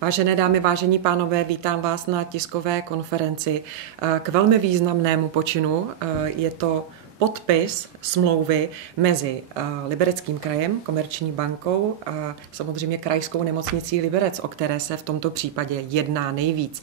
Vážené dámy, vážení pánové, vítám vás na tiskové konferenci k velmi významnému počinu. Je to podpis smlouvy mezi Libereckým krajem, Komerční bankou a samozřejmě krajskou nemocnicí Liberec, o které se v tomto případě jedná nejvíc.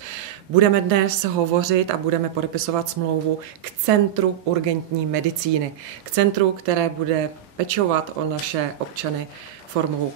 Budeme dnes hovořit a budeme podepisovat smlouvu k Centru urgentní medicíny, k centru, které bude pečovat o naše občany formou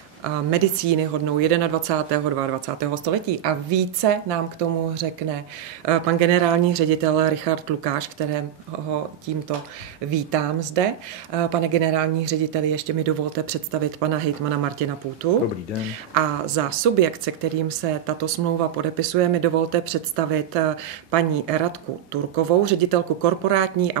medicíny hodnou 21. 22. století. A více nám k tomu řekne eh, pan generální ředitel Richard Lukáš, kterého tímto vítám zde. Eh, pane generální řediteli, ještě mi dovolte představit pana hejtmana Martina Půtu. Dobrý den. A za subjekt, se kterým se tato smlouva podepisuje, mi dovolte představit eh, paní Radku Turkovou, ředitelku korporátní a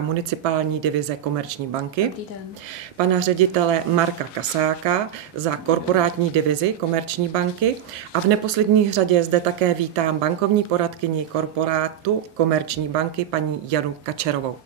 municipální divize Komerční banky. Dobrý den. Pana ředitele Marka Kasáka za korporátní korporátní divizi Komerční banky a v neposlední řadě zde také vítám bankovní poradkyni korporátu Komerční banky paní Janu Kačerovou.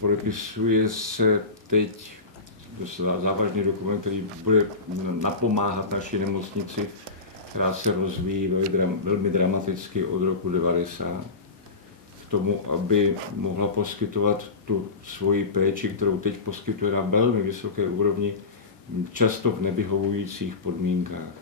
Podepisuje se teď závažný dokument, který bude napomáhat naší nemocnici, která se rozvíjí velmi dramaticky od roku 90 k tomu, aby mohla poskytovat tu svoji péči, kterou teď poskytuje na velmi vysoké úrovni často v nevyhovujících podmínkách.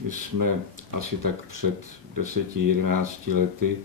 My jsme asi tak před 10-11 lety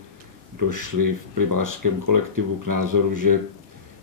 došli v primářském kolektivu k názoru, že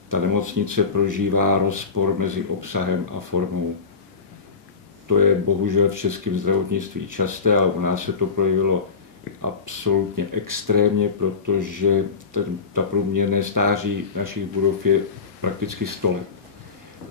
ta nemocnice prožívá rozpor mezi obsahem a formou. To je bohužel v českém zdravotnictví časté, ale u nás se to projevilo absolutně extrémně, protože ten, ta průměrné stáří našich budov je prakticky 100 let.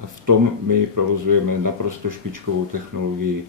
A v tom my provozujeme naprosto špičkovou technologii,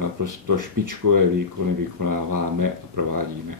naprosto špičkové výkony vykonáváme a provádíme.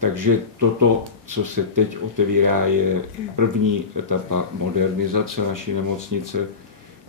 Takže toto, co se teď otevírá, je první etapa modernizace naší nemocnice.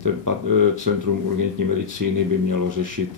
Ten e, Centrum urgentní medicíny by mělo řešit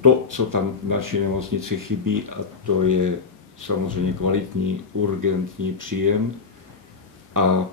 to, co tam v naší nemocnici chybí, a to je samozřejmě kvalitní urgentní příjem a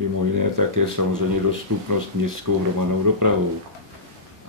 mimo jiné také samozřejmě dostupnost městskou hromadnou dopravou.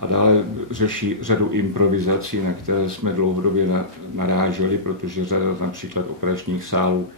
A dále řeší řadu improvizací, na které jsme dlouhodobě naráželi, protože řada například operačních sálů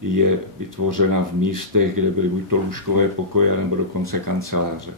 je vytvořena v místech, kde byly buď to lůžkové pokoje, nebo dokonce kanceláře.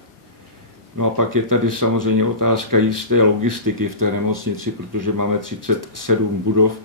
No a pak je tady samozřejmě otázka jisté logistiky v té nemocnici, protože máme 37 budov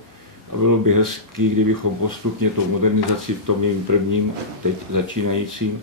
a bylo by hezký, kdybychom postupně tou modernizací v tom jejím prvním, teď začínajícím,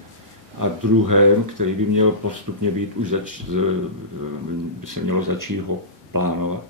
a druhém, který by měl postupně být už zač, by se mělo začít ho plánovat.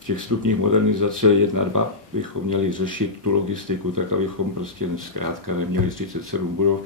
V těch stupních modernizace 1 2 bychom měli řešit tu logistiku tak, abychom prostě zkrátka neměli 37 budov,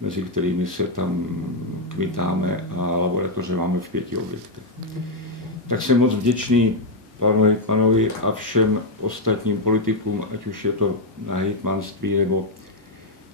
mezi kterými se tam kmitáme a laboratoře máme v pěti objektech. Tak jsem moc vděčný panu panovi a všem ostatním politikům, ať už je to na hejtmanství nebo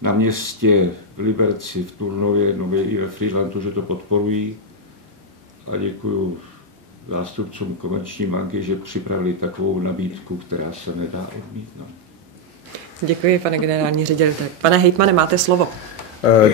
na městě v Liberci, v Turnově, Nově i ve Friedlandu, že to podporují. A děkuji zástupcům komerční banky, že připravili takovou nabídku, která se nedá odmítnout. Děkuji, pane generální ředitel. Pane hejtmane, máte slovo. Eh,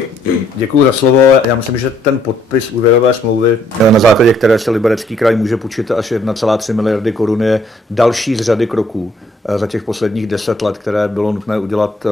Děkuji za slovo. Já myslím, že ten podpis úvěrové smlouvy, eh, na základě které se Liberecký kraj může půjčit až 1,3 miliardy korun, je další z řady kroků eh, za těch posledních deset let, které bylo nutné udělat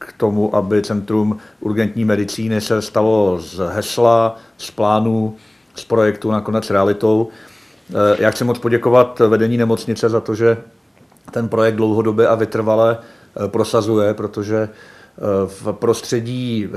k tomu, aby Centrum urgentní medicíny se stalo z hesla, z plánu, z projektu nakonec realitou. Eh, já chci moc poděkovat vedení nemocnice za to, že ten projekt dlouhodobě a vytrvale eh, prosazuje, protože eh, v prostředí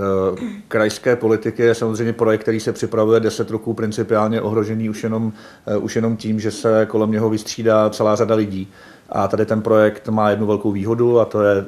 krajské politiky je samozřejmě projekt, který se připravuje 10 roků principiálně ohrožený už jenom, už jenom tím, že se kolem něho vystřídá celá řada lidí. A tady ten projekt má jednu velkou výhodu a to je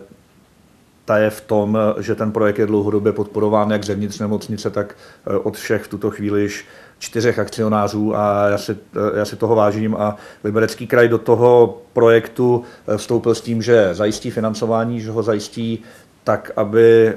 ta je v tom, že ten projekt je dlouhodobě podporován jak zevnitř nemocnice, tak eh, od všech v tuto chvíli již čtyřech akcionářů a já si, eh, já si toho vážím a Liberecký kraj do toho projektu eh, vstoupil s tím, že zajistí financování, že ho zajistí tak, aby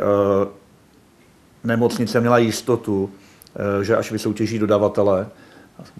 nemocnice měla jistotu, že až vysoutěží dodavatele,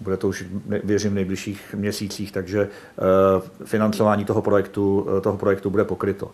bude to už, věřím, v nejbližších měsících, takže financování toho projektu, toho projektu bude pokryto.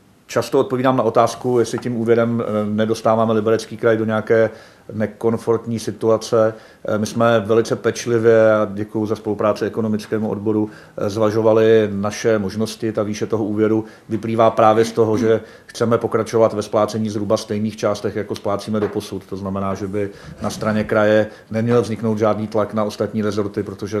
Často odpovídám na otázku, jestli tím úvěrem eh, nedostáváme Liberecký kraj do nějaké nekomfortní situace. My jsme velice pečlivě, a děkuji za spolupráci ekonomickému odboru, zvažovali naše možnosti. Ta výše toho úvěru vyplývá právě z toho, že chceme pokračovat ve splácení zhruba stejných částech, jako splácíme do posud. To znamená, že by na straně kraje neměl vzniknout žádný tlak na ostatní rezorty, protože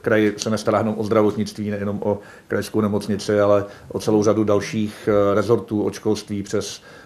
kraj se nestará jenom o zdravotnictví, nejenom o krajskou nemocnici, ale o celou řadu dalších eh, rezortů, od školství přes eh,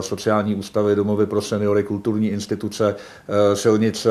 sociální ústavy, domovy pro seniory, kulturní instituce, eh, silnice,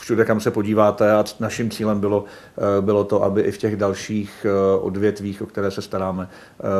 všude, kam se podíváte a naším cílem bylo, bylo to, aby i v těch dalších odvětvích, o které se staráme,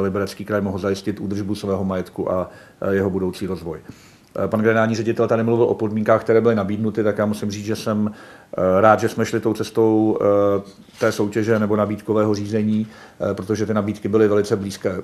Liberecký kraj mohl zajistit údržbu svého majetku a jeho budoucí rozvoj. Eh, pan generální ředitel tady mluvil o podmínkách, které byly nabídnuty, tak já musím říct, že jsem eh, rád, že jsme šli tou cestou eh, té soutěže nebo nabídkového řízení, protože ty nabídky byly velice blízké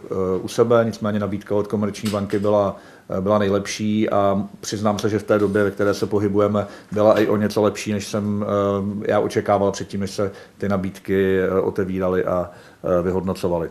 u sebe, nicméně nabídka od Komerční banky byla, byla nejlepší a přiznám se, že v té době, ve které se pohybujeme, byla i o něco lepší, než jsem já očekával předtím, než se ty nabídky otevíraly a vyhodnocovaly.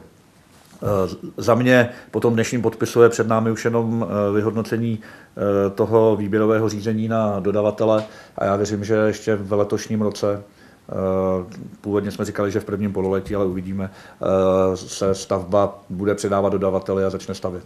Eh, za mě po tom dnešním podpisu je před námi už jenom eh, vyhodnocení eh, toho výběrového řízení na dodavatele a já věřím, že ještě v letošním roce Původně jsme říkali, že v prvním pololetí, ale uvidíme, se stavba bude předávat dodavateli a začne stavět.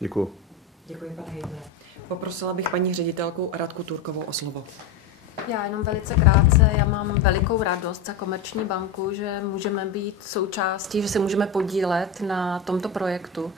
Děkuji. Děkuji, pane. Poprosila bych paní ředitelku Radku Turkovou o slovo. Já jenom velice krátce, já mám velikou radost za Komerční banku, že můžeme být součástí, že se můžeme podílet na tomto projektu.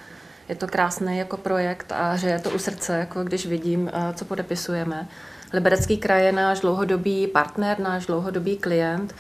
Je to krásný jako projekt a že je to u srdce, jako když vidím, eh, co podepisujeme. Liberecký kraj je náš dlouhodobý partner, náš dlouhodobý klient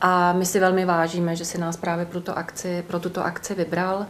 a my si velmi vážíme, že si nás právě pro, tuto akci, pro tuto akci vybral.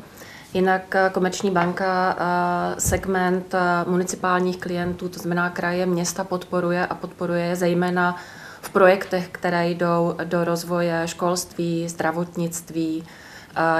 Jinak eh, Komerční banka eh, segment eh, municipálních klientů, to znamená kraje, města podporuje a podporuje je zejména v projektech, které jdou do rozvoje školství, zdravotnictví,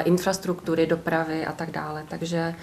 infrastruktury, dopravy a tak dále. Takže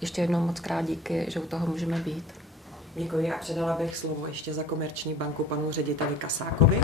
ještě jednou moc krát díky, že u toho můžeme být. Děkuji a předala bych slovo ještě za Komerční banku panu řediteli Kasákovi.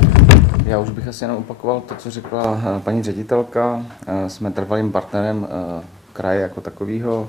Já už bych asi jenom opakoval to, co řekla paní ředitelka. Jsme trvalým partnerem kraje jako takového.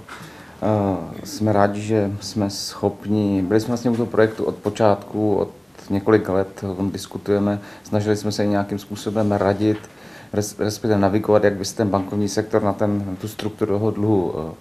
Jsme rádi, že jsme schopni, byli jsme vlastně u toho projektu od počátku, od několika let o tom diskutujeme, snažili jsme se nějakým způsobem radit, respektive navigovat, jak by se ten bankovní sektor na, ten, tu strukturu toho dluhu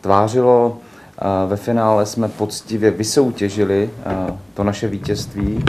tvářilo. Ve finále jsme poctivě vysoutěžili to naše vítězství.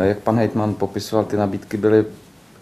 Jak pan Hejtman popisoval, ty nabídky byly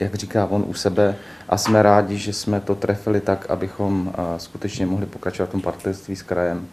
jak říká on u sebe, a jsme rádi, že jsme to trefili tak, abychom skutečně mohli pokračovat v tom partnerství s krajem,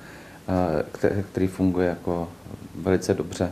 který funguje jako velice dobře.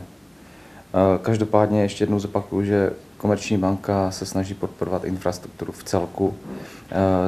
Každopádně ještě jednou zopakuju, že Komerční banka se snaží podporovat infrastrukturu v celku.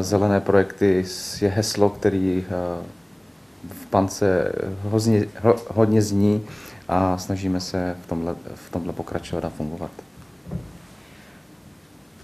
Zelené projekty je heslo, který v pance hodně, hodně zní a snažíme se v tomhle, v tomhle pokračovat a fungovat.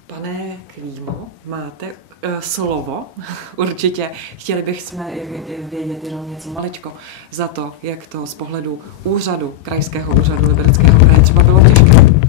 Pane Klímo, máte uh, slovo, určitě. Chtěli bychom vědět jenom něco maličko za to, jak to z pohledu úřadu, krajského úřadu Libereckého kraje třeba bylo těžké.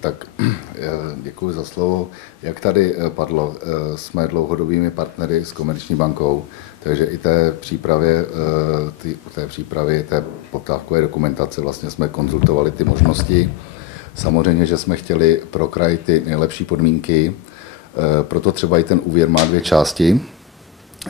Tak děkuji za slovo. Jak tady eh, padlo, eh, jsme dlouhodobými partnery s Komerční bankou, takže i té přípravě, ty, té přípravy té poptávkové dokumentace vlastně jsme konzultovali ty možnosti. Samozřejmě, že jsme chtěli pro kraj ty nejlepší podmínky, e, proto třeba i ten úvěr má dvě části,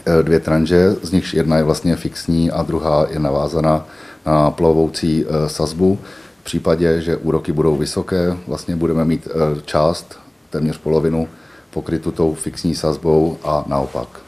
e, dvě tranže, z nichž jedna je vlastně fixní a druhá je navázaná na plovoucí sazbu. V případě, že úroky budou vysoké, vlastně budeme mít část, téměř polovinu, pokrytu tou fixní sazbou a naopak.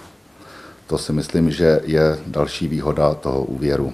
To si myslím, že je další výhoda toho úvěru.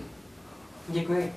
Děkuji.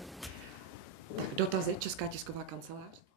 Dotazy Česká tisková kancelář?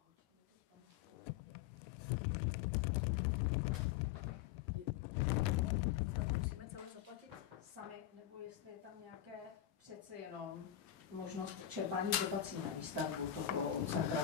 Možnost čerpání dotací na výstavbu toho centra.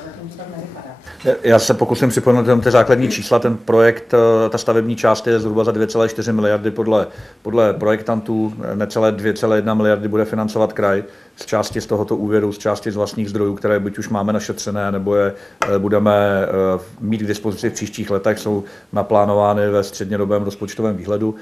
Já se pokusím připomenout ty základní čísla. Ten projekt, eh, ta stavební část je zhruba za 2,4 miliardy podle, podle projektantů. Necelé 2,1 miliardy bude financovat kraj z části z tohoto úvěru, z části z vlastních zdrojů, které buď už máme našetřené, nebo je eh, budeme eh, mít k dispozici v příštích letech, jsou naplánovány ve střednědobém rozpočtovém výhledu.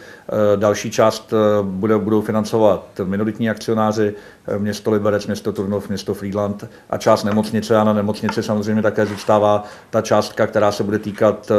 Další část bude, budou financovat minoritní akcionáři, město Liberec, město Turnov, město Friedland a část nemocnice a na nemocnici samozřejmě také zůstává ta částka, která se bude týkat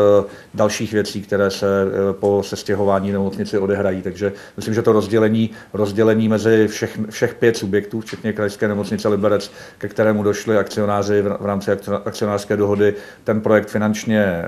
dalších věcí, které se po sestěhování nemocnice odehrají. Takže myslím, že to rozdělení, rozdělení mezi všech, všech pět subjektů, včetně krajské nemocnice Liberec, ke kterému došli akcionáři v rámci akcionářské dohody, ten projekt finančně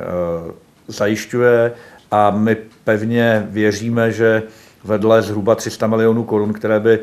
zajišťuje a my pevně věříme, že vedle zhruba 300 milionů korun, které by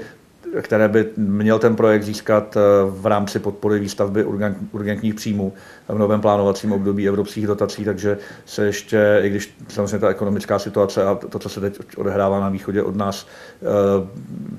které by měl ten projekt získat eh, v rámci podpory výstavby urgentních příjmů v novém plánovacím období evropských dotací, takže se ještě, i když samozřejmě ta ekonomická situace a to, co se teď odehrává na východě od nás, eh,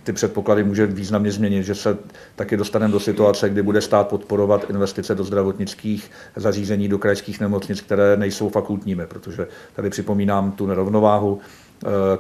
ty předpoklady může významně změnit, že se taky dostaneme do situace, kdy bude stát podporovat investice do zdravotnických zařízení, do krajských nemocnic, které nejsou fakultními, protože tady připomínám tu nerovnováhu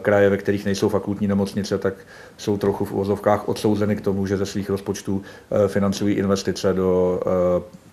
kraje, ve kterých nejsou fakultní nemocnice, tak jsou trochu v uvozovkách odsouzeny k tomu, že ze svých rozpočtů eh, financují investice do eh,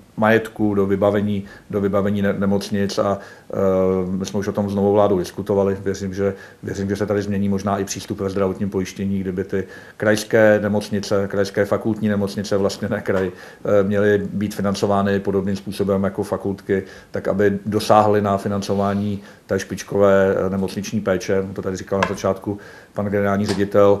majetku, do vybavení, do vybavení nemocnic a uh, my jsme už o tom s novou vládou diskutovali. Věřím že, věřím, že se tady změní možná i přístup ve zdravotním pojištění, kdyby ty krajské nemocnice, krajské fakultní nemocnice, vlastně ne kraj, uh, měly být financovány podobným způsobem jako fakultky, tak aby dosáhly na financování té špičkové nemocniční péče. To tady říkal na začátku pan generální ředitel.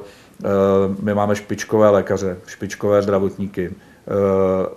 My máme špičkové lékaře, špičkové zdravotníky, Eh,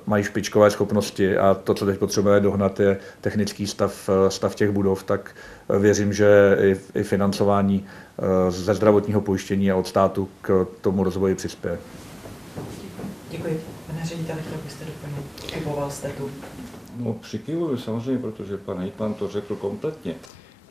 mají špičkové schopnosti a to, co teď potřebujeme dohnat, je technický stav, eh, stav těch budov, tak eh, věřím, že i, i financování ze zdravotního pojištění a od státu k tomu rozvoji přispěje. Děkuji. Pane řediteli, chtěl byste doplnit? Chyboval jste tu. No, přikyvuju samozřejmě, protože pan hejtman to řekl kompletně.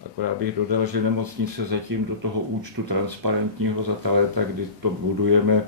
Akorát bych dodal, že nemocnice zatím do toho účtu transparentního za ta léta, kdy to budujeme,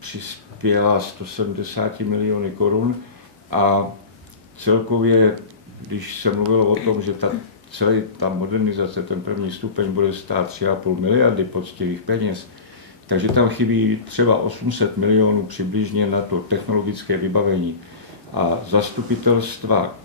přispěla 170 miliony korun a celkově, když se mluvilo o tom, že ta celý ta modernizace, ten první stupeň bude stát 3,5 miliardy poctivých peněz, takže tam chybí třeba 800 milionů přibližně na to technologické vybavení. A zastupitelstva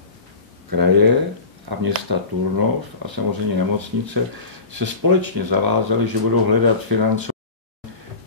kraje a města Turnov a samozřejmě nemocnice se společně zavázali, že budou hledat financování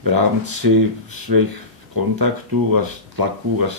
v rámci svých kontaktů a tlaků a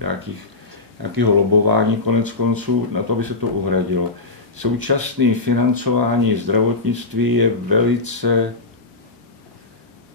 nějakých, nějakého lobování konec konců, na to by se to uhradilo. Současné financování zdravotnictví je velice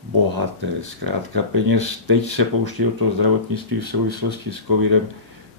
bohaté. Zkrátka peněz teď se pouští do toho zdravotnictví v souvislosti s covidem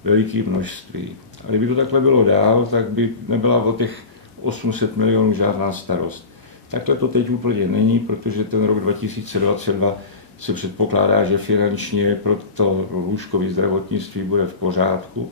veliký množství. A kdyby to takhle bylo dál, tak by nebyla o těch 800 milionů žádná starost. Takhle to teď úplně není, protože ten rok 2022 se předpokládá, že finančně pro to lůžkové zdravotnictví bude v pořádku.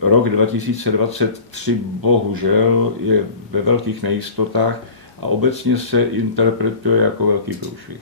Rok 2023 bohužel je ve velkých nejistotách a obecně se interpretuje jako velký průšvih.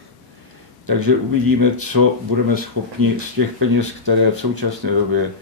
Takže uvidíme, co budeme schopni z těch peněz, které v současné době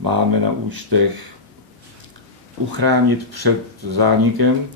máme na účtech, uchránit před zánikem,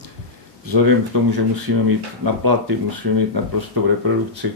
vzhledem k tomu, že musíme mít na platy, musíme mít na prostou reprodukci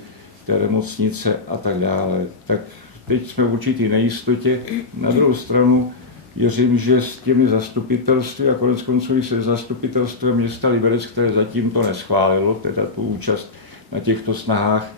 té nemocnice a tak dále. Tak teď jsme v určitý nejistotě. Na druhou stranu věřím, že s těmi zastupitelství a konec konců se zastupitelstvem města Liberec, které zatím to neschválilo, teda tu účast na těchto snahách,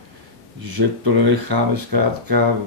že to nenecháme zkrátka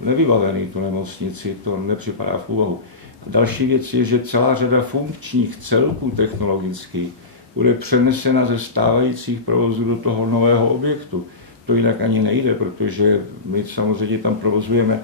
nevybavený, tu nemocnici, to nepřipadá v úvahu. Další věc je, že celá řada funkčních celků technologických bude přenesena ze stávajících provozů do toho nového objektu. To jinak ani nejde, protože my samozřejmě tam provozujeme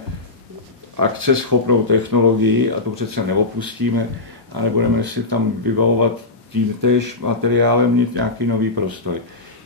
akce schopnou technologii a to přece neopustíme a nebudeme si tam vybavovat tím tež materiálem mít nějaký nový prostor.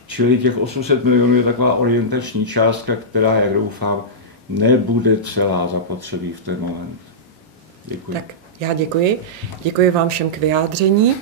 Čili těch 800 milionů je taková orientační částka, která, jak doufám, nebude celá zapotřebí v ten moment. Děkuji. Tak já děkuji. Děkuji vám všem k vyjádření.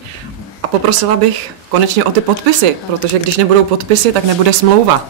Poprosila bych konečně o ty podpisy, protože když nebudou podpisy, tak nebude smlouva.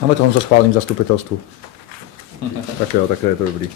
Máme to za schválním zastupitelstvu. tak jo, takhle je to dobrý.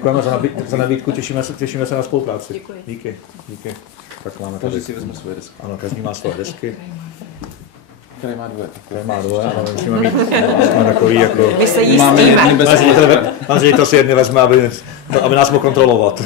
Děkujeme za, nabídku, za nabídku, těšíme se, těšíme se na spolupráci. Děkuji. Díky. Díky. Tak máme tady. Každý si vezme svoje desky. Ano, každý má svoje desky. Kraj má dvoje. Kraj má dvoje, ale musíme mít musíme takový jako... My se jí Máme jedny bez Pan ředitel, pan ředitel si jedny vezme, aby, aby nás mohl kontrolovat.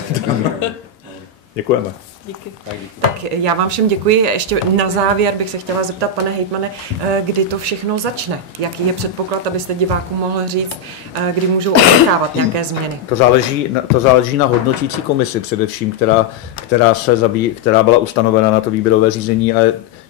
Děkujeme. Díky. Tak já vám všem děkuji. Ještě na závěr bych se chtěla zeptat, pane hejtmane, eh, kdy to všechno začne? Jaký je předpoklad, abyste divákům mohl říct, eh, kdy můžou očekávat nějaké změny? To záleží, na- to záleží na hodnotící komisi především, která, která, se zabí, která byla ustanovena na to výběrové řízení a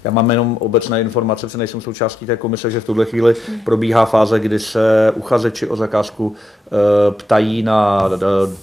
já mám jenom obecné informace, protože nejsem součástí té komise, že v tuhle chvíli probíhá fáze, kdy se uchazeči o zakázku eh, ptají na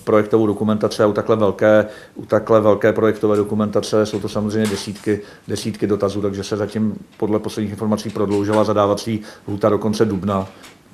projektovou dokumentaci a u takhle velké, u takhle velké projektové dokumentace jsou to samozřejmě desítky, desítky dotazů, takže se zatím podle posledních informací prodloužila zadávací lhůta do konce dubna.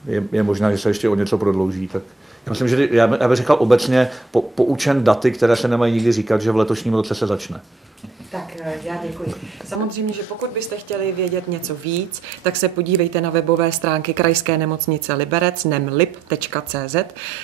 Je, je možné, že se ještě o něco prodlouží. Tak já myslím, že já bych, já bych říkal obecně po, poučen daty, které se nemají nikdy říkat, že v letošním roce se začne. Tak eh, já děkuji. Samozřejmě, že pokud byste chtěli vědět něco víc, tak se podívejte na webové stránky Krajské nemocnice Liberec nemlip.cz,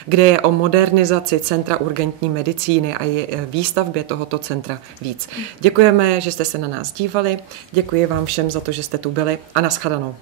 kde je o modernizaci Centra urgentní medicíny a je eh, výstavbě tohoto centra víc. Děkujeme, že jste se na nás dívali, děkuji vám všem za to, že jste tu byli a nashledanou.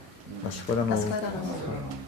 Nashledanou. Nashledanou.